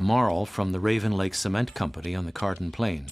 marl from the Raven Lake Cement Company on the Carden Plain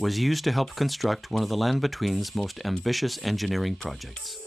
was used to help construct one of the Land Between's most ambitious engineering projects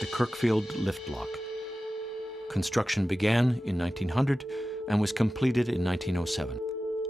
the Kirkfield Lift Lock. Construction began in 1900 and was completed in 1907,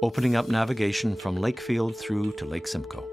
opening up navigation from Lakefield through to Lake Simcoe.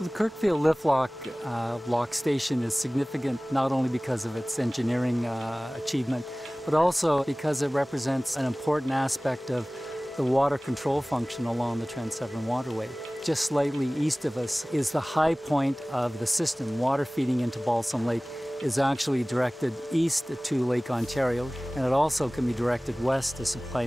The Kirkfield Lift Lock, uh, lock station is significant not only because of its engineering uh, achievement, but also because it represents an important aspect of the water control function along the Trent Severn Waterway. Just slightly east of us is the high point of the system. Water feeding into Balsam Lake is actually directed east to Lake Ontario, and it also can be directed west to supply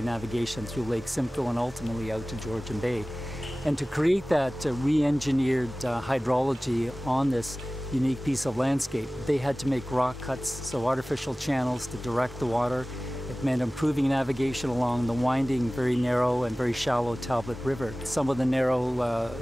navigation through Lake Simcoe and ultimately out to Georgian Bay. And to create that uh, re-engineered uh, hydrology on this unique piece of landscape, they had to make rock cuts, so artificial channels to direct the water it meant improving navigation along the winding, very narrow and very shallow Talbot River. Some of the narrow, uh,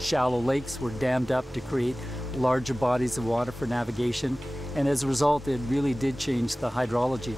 shallow lakes were dammed up to create larger bodies of water for navigation, and as a result, it really did change the hydrology.